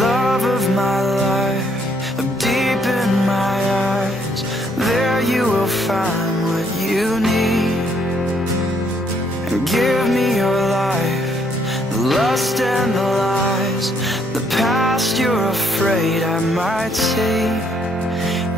of my life, deep in my eyes. There you will find what you need. And give me your life, the lust and the lies, the past you're afraid I might see.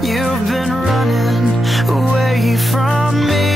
You've been running away from me.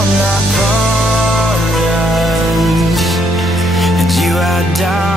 down my far runs, and you are down.